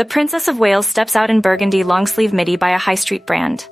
The Princess of Wales steps out in burgundy long-sleeve midi by a high street brand.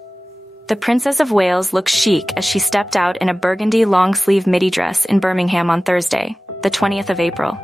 The Princess of Wales looks chic as she stepped out in a burgundy long-sleeve midi dress in Birmingham on Thursday, the 20th of April.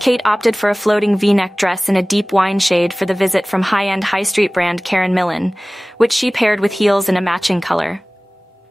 Kate opted for a floating v-neck dress in a deep wine shade for the visit from high-end high street brand Karen Millen, which she paired with heels in a matching color.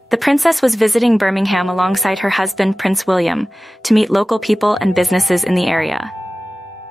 The princess was visiting Birmingham alongside her husband Prince William to meet local people and businesses in the area.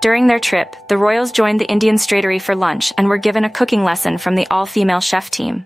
During their trip, the royals joined the Indian Streatery for lunch and were given a cooking lesson from the all-female chef team.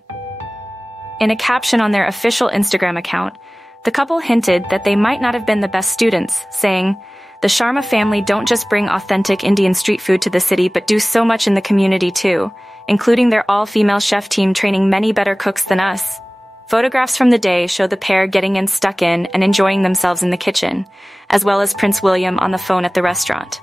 In a caption on their official Instagram account, the couple hinted that they might not have been the best students, saying, The Sharma family don't just bring authentic Indian street food to the city but do so much in the community too, including their all-female chef team training many better cooks than us. Photographs from the day show the pair getting in stuck in and enjoying themselves in the kitchen, as well as Prince William on the phone at the restaurant.